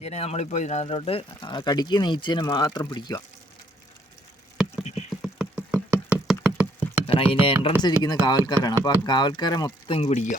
ഇതിനെ നമ്മളിപ്പോൾ ഇതിനകത്തോട്ട് കടിക്ക് നെയ്ച്ചതിന് മാത്രം പിടിക്കുക. കാരണം ഇതിന്റെ എൻട്രൻസ് ഇരിക്കുന്ന കാവൽക്കാരാണ്. അപ്പോൾ ആ കാവൽക്കാരെ മൊത്തം ഇങ്ങ് പിടിക്കുക.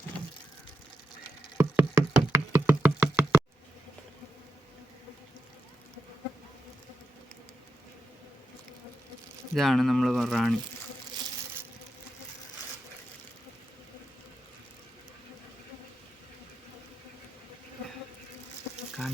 ഇതാണ് നമ്മൾ റാണി.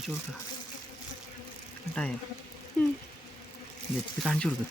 കാണിച്ചു കൊടുക്ക. കേട്ടായോ ജസ്റ്റ് കാണിച്ചു കൊടുക്ക.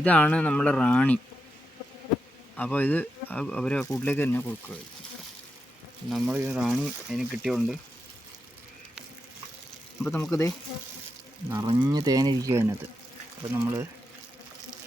ഇതാണ് നമ്മുടെ റാണി. അപ്പോൾ ഇത് അവർ കൂട്ടിലേക്ക് തന്നെ കൊടുക്കുക നമ്മൾ ഈ റാണി അതിന് കിട്ടിയോണ്ട് അപ്പോൾ നമുക്കിത് നിറഞ്ഞ് തേനിരിക്കുക അതിനകത്ത്. അപ്പോൾ നമ്മൾ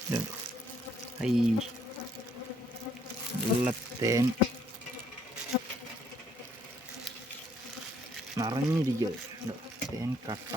ഇതുണ്ടോ? ഐ നല്ല തേൻ. നിറഞ്ഞിരിക്കുക തേൻ കട്ട.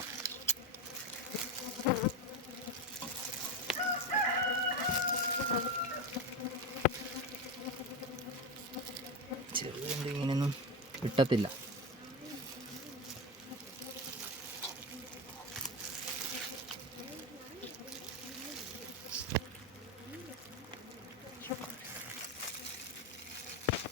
ചെറുതുകൊണ്ട് ഇങ്ങനെയൊന്നും കിട്ടത്തില്ല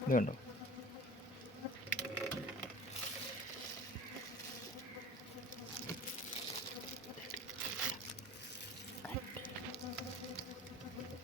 ഇത് കണ്ടോ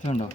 ഇത് തിക്കിനെ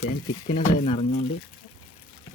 തേൻ തിക്കിനെസ് ആയി നിറഞ്ഞുകൊണ്ട്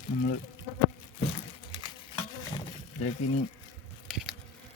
നമ്മൾ ഇതിലേക്ക് ഇനി.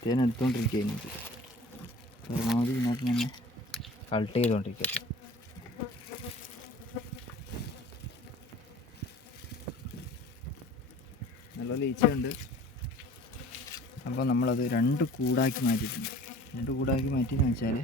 തേൻ എടുത്തുകൊണ്ടിരിക്കുക പരമാവധി ഇതിനകത്ത് തന്നെ കളക്ട് ചെയ്തുകൊണ്ടിരിക്കുക നല്ലപോലെ ഈച്ചയുണ്ട് അപ്പോൾ നമ്മളത് രണ്ട് കൂടാക്കി മാറ്റിയിട്ടുണ്ട്. രണ്ട് കൂടാക്കി മാറ്റിയെന്ന് വെച്ചാൽ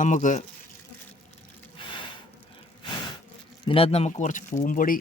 നമുക്ക് ഇതിനകത്ത് നമുക്ക് കുറച്ച് പൂമ്പൊടി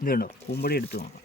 ഇത് കണ്ടോ? പൂമ്പൊടി എടുത്തു നോക്കാം.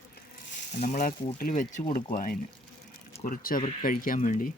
നമ്മൾ ആ കൂട്ടിൽ വെച്ച് കൊടുക്കുക അതിന്. കുറച്ച് അവർക്ക് കഴിക്കാൻ വേണ്ടി.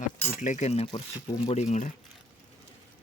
ആ കൂട്ടിലേക്ക് തന്നെ കുറച്ച് പൂമ്പൊടിയും കൂടെ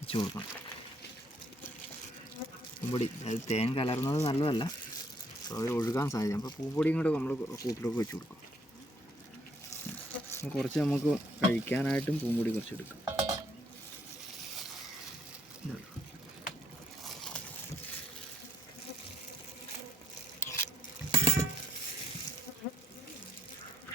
വെച്ച് കൊടുക്കണം. പൂമ്പൊടി അത് തേൻ കലർന്നത് നല്ലതല്ല. അപ്പോൾ അവർ ഒഴുകാൻ സാധ്യത അപ്പോൾ പൂമ്പൊടിയും കൂടെ നമ്മൾ കൂട്ടിലൊക്കെ വെച്ച് കൊടുക്കും. കുറച്ച് നമുക്ക് കഴിക്കാനായിട്ടും പൂമ്പൊടി കുറച്ച് എടുക്കും.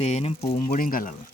തേനും പൂമ്പൊടിയും കലർന്നു.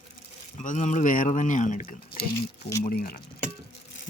അപ്പോൾ അത് നമ്മൾ വേറെ തന്നെയാണ് എടുക്കുന്നത്. തേൻ പൂമ്പൊടിയും കലർന്ന്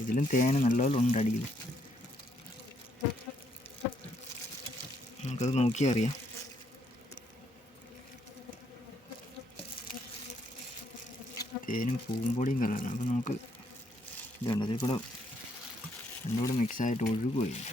ഇതിലും തേന് നല്ലപോലെ ഉണ്ട് അടിയിൽ. നമുക്കത് നോക്കി അറിയാം. തേനും പൂമ്പൊടിയും കലർന്ന് അപ്പോൾ നമുക്ക് ഇതുണ്ട്. അതിൽ കൂടെ രണ്ടുകൂടെ മിക്സായിട്ട് ഒഴുകുകയും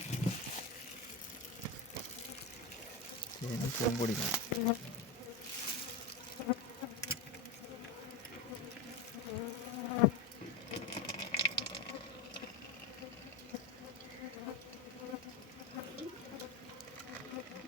തേനും പൂമ്പൊടിയും കലർന്നു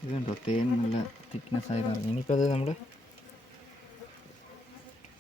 ഇത് കണ്ടോ തേൻ നല്ല തിക്നെസ് ആയി പറഞ്ഞു ഇനിയിപ്പോൾ അത് നമ്മൾ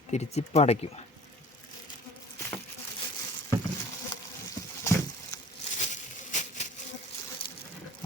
തിരിച്ചിപ്പം അടയ്ക്കും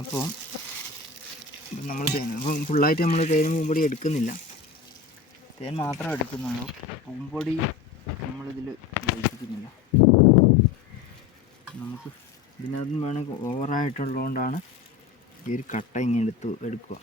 അപ്പോൾ നമ്മൾ തേൻ അപ്പം ഫുള്ളായിട്ട് നമ്മൾ തേനും പൂമ്പൊടി എടുക്കുന്നില്ല. തേൻ മാത്രം എടുക്കുന്നുള്ളൂ. പൂമ്പൊടി നമ്മളിതിൽ ഉപയോഗിക്കുന്നില്ല. നമുക്ക് ഇതിനകത്തും വേണമെങ്കിൽ ഓവറായിട്ടുള്ളതുകൊണ്ടാണ് ഈ ഒരു കട്ട ഇങ്ങനെ എടുത്ത് എടുക്കുക.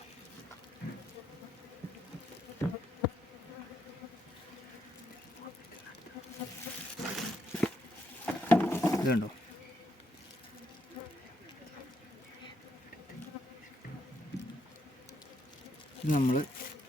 ഇതുണ്ടോ നമ്മൾ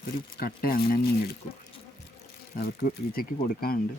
ഒരു കട്ട അങ്ങനെ തന്നെ എടുക്കുക. അവർക്ക് ഈച്ചയ്ക്ക് കൊടുക്കാനുണ്ട്.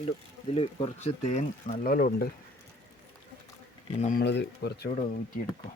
ഉണ്ട്. ഇതിൽ കുറച്ച് തേൻ നല്ലോണം ഉണ്ട്. നമ്മളത് കുറച്ചുകൂടെ ഊറ്റിയെടുക്കും.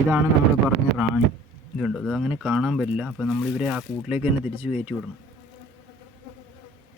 ഇതാണ് നമ്മൾ പറഞ്ഞ റാണി. ഇതുണ്ട്. അത് അങ്ങനെ കാണാൻ പറ്റില്ല. അപ്പോൾ നമ്മൾ ഇവരെ ആ കൂട്ടിലേക്ക് തന്നെ തിരിച്ചു കയറ്റി വിടണം.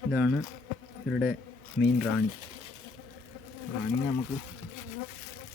ഇതാണ് ഇവരുടെ മെയിൻ റാണി. റാണി നമുക്ക്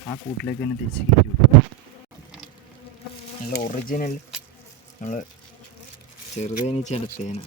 ആ കൂട്ടിലേക്ക് തന്നെ തിരിച്ച് കയറ്റി നല്ല ഒറിജിനൽ നമ്മൾ ചെറുതേനീച്ചയുടെ തേന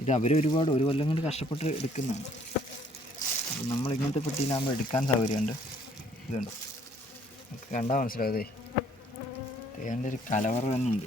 ഇത് അവർ ഒരുപാട് ഒരു കൊല്ലം കൊണ്ട് കഷ്ടപ്പെട്ട് എടുക്കുന്നതാണ്. അപ്പം നമ്മൾ ഇങ്ങനത്തെ പെട്ടിയിലാകുമ്പോൾ എടുക്കാൻ സൗകര്യമുണ്ട്. ഇതുണ്ടോ നമുക്ക് കണ്ടാൽ മനസ്സിലാവതേ തേന്റെ ഒരു കലവറ തന്നെ ഉണ്ട്.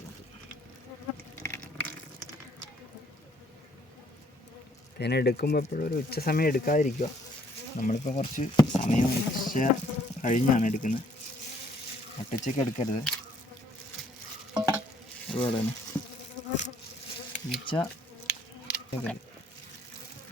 തേൻ എടുക്കുമ്പോൾ എപ്പോഴും ഒരു ഉച്ച സമയം എടുക്കാതിരിക്കുക. നമ്മളിപ്പോൾ കുറച്ച് സമയം ഉച്ച കഴിഞ്ഞാണ് എടുക്കുന്നത്. ഒട്ടച്ചയ്ക്ക് എടുക്കരുത്. അതുപോലെ തന്നെ.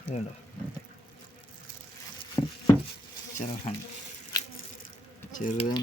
ഇതുണ്ടോ? ചെറുതാണ് ചെറുതൻ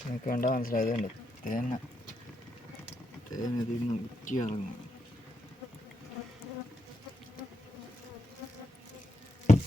നിങ്ങൾക്ക് കണ്ടാൽ മനസ്സിലായതുണ്ട് തേങ്ങ തേങ്ങ. ഇതിൽ നിന്ന് ഉറ്റി ഇറങ്ങും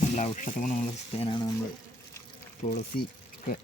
നല്ല ഔഷധ ഗുണമുള്ള തേനാണ് നമ്മൾ തുളസി ഒക്കെ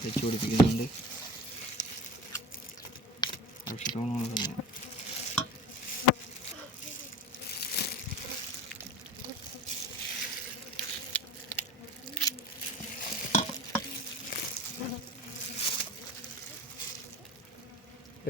വെച്ച് പിടിപ്പിക്കുന്നുണ്ട് ഔഷധ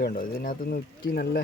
കണ്ടോ? ഇതിനകത്തുനിന്ന് ഉറ്റി നല്ല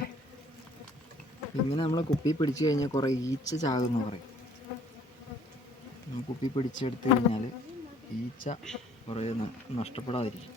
ഇങ്ങനെ നമ്മൾ കുപ്പി പിടിച്ചു കഴിഞ്ഞാൽ കുറേ ഈച്ച ചാകുമെന്ന് പറയും. കുപ്പി പിടിച്ചെടുത്ത് കഴിഞ്ഞാൽ ഈച്ച കുറേ നഷ്ടപ്പെടാതിരിക്കും.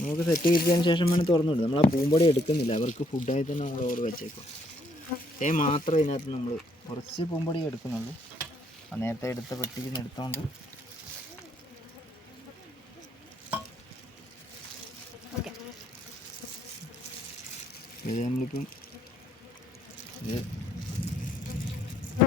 നമുക്ക് സെറ്റ് ചെയ്തതിന് ശേഷം വേണം തുറന്നു വിടും നമ്മൾ ആ പൂമ്പൊടി എടുക്കുന്നില്ല. അവർക്ക് ഫുഡായി തന്നെ നമ്മൾ ഓർഡർ വെച്ചേക്കും തേ മാത്രം ഇതിനകത്ത് നമ്മൾ കുറച്ച് പൂമ്പൊടി എടുക്കുന്നുള്ളൂ. നേരത്തെ എടുത്ത പെട്ടിക്ക് നിന്ന് എടുത്തോണ്ട് ഇത് നമ്മളിപ്പം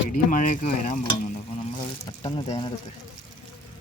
ഇടി മഴയൊക്കെ വരാൻ പോകുന്നുണ്ട്. അപ്പോൾ നമ്മളത് പെട്ടെന്ന് തേനെടുത്ത്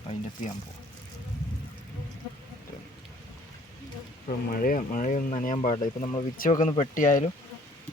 വൈൻഡപ്പ് ചെയ്യാൻ പോകും ഇപ്പോൾ മഴ മഴയൊന്നും നനയാൻ പാടില്ല. ഇപ്പം നമ്മൾ വിച്ച് വെക്കുന്ന പെട്ടിയായാലും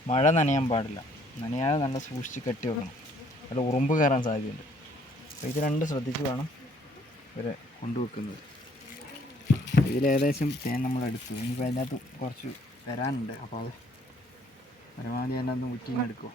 മഴ നനയാൻ പാടില്ല. നനയാതെ നല്ല സൂക്ഷിച്ച് കെട്ടി വെക്കണം. നല്ല ഉറുമ്പ് കയറാൻ സാധ്യതയുണ്ട്. അപ്പോൾ ഇത് രണ്ട് ശ്രദ്ധിച്ച് വേണം ഇവരെ കൊണ്ടുവെക്കുന്നത്. ഇതിലേകദേശം തേൻ നമ്മൾ എടുത്തു ഇനിയിപ്പോൾ അതിനകത്ത് കുറച്ച് വരാനുണ്ട്. അപ്പോൾ അത് പരമാവധി അതിനകത്ത് ഊറ്റി എടുക്കും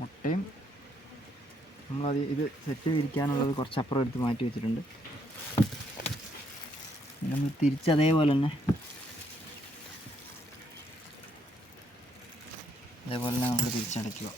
മുട്ടയും നമ്മളത് ഇത് സെറ്റ് വിരിക്കാനുള്ളത് കുറച്ച് അപ്പുറം എടുത്ത് മാറ്റി വെച്ചിട്ടുണ്ട്. നമ്മൾ തിരിച്ച് അതേപോലെ തന്നെ അതേപോലെ തന്നെ നമ്മൾ തിരിച്ചടയ്ക്കുക.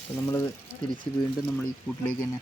അപ്പോൾ നമ്മളത് തിരിച്ച് വീണ്ടും നമ്മൾ ഈ കൂട്ടിലേക്ക് തന്നെ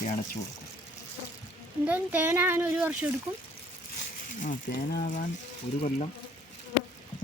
ഇട്ട് അടച്ചു കൊടുക്കും. എന്തായാലും തേനാകാൻ ഒരു വർഷം എടുക്കും. ആ തേനാകാൻ ഒരു കൊല്ലം.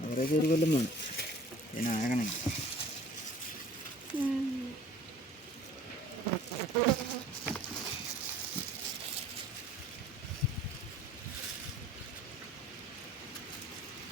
അവരേക്ക് ഒരു കൊല്ലം വേണം. തേനാകണമെങ്കിൽ ഉം.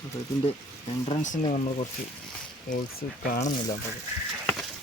അപ്പോൾ ഇതിന്റെ നമ്മൾ കുറച്ച് ഹോൾസ് കാണുന്നില്ല. അപ്പോൾ അത്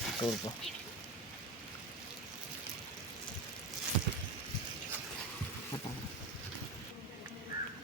ഇട്ട് കൊടുക്കാം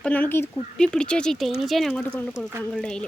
അപ്പം നമുക്ക് ഇത് കുപ്പി പിടിച്ച് വെച്ച് ഈ തേനീച്ചേനെ അങ്ങോട്ട് കൊണ്ട് കൊടുക്കാം അങ്ങളുടെ കയ്യിൽ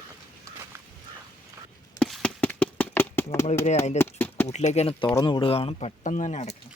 നമ്മളിവരെ അതിന്റെ കൂട്ടിലേക്ക് തന്നെ തുറന്നു വിടുകയാണ്. പെട്ടെന്ന് തന്നെ അടയ്ക്കണം.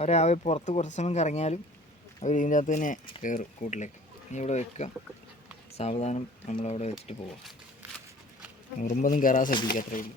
അവരെ പുറത്ത് കുറച്ച് സമയം കറങ്ങിയാലും അവർ ഇതിന്റെ അകത്ത് തന്നെ കയറും കൂട്ടിലേക്ക്. ഇനി ഇവിടെ വെക്കുക. സാവധാനം നമ്മളവിടെ വെച്ചിട്ട് പോവാം ഉറുമ്പൊന്നും കയറാൻ ശ്രദ്ധിക്കുക അത്രേ ഉള്ളൂ.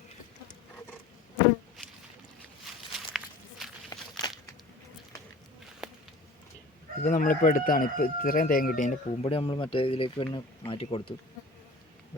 ഇത് നമ്മളിപ്പോൾ എടുത്താണ്. ഇപ്പോൾ ഇത്രയും തേൻ കിട്ടി. അതിന്റെ പൂമ്പൊടി നമ്മൾ മറ്റേ ഇതിലേക്ക് തന്നെ മാറ്റി കൊടുത്തു.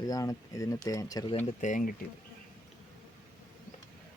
ഇതാണ് ഇതിന്റെ തേൻ ചെറുതേന്റെ തേൻ കിട്ടിയത്.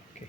ഓക്കെ.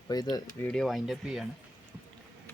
അപ്പോൾ ഇത് വീഡിയോ വൈൻഡ് അപ്പ് ചെയ്യാണ്.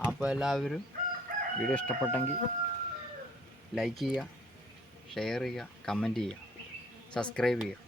അപ്പോൾ എല്ലാവരും വീഡിയോ ഇഷ്ടപ്പെട്ടെങ്കിൽ ലൈക്ക് ചെയ്യുക ഷെയർ ചെയ്യുക കമന്റ് ചെയ്യുക സബ്സ്ക്രൈബ് ചെയ്യുക.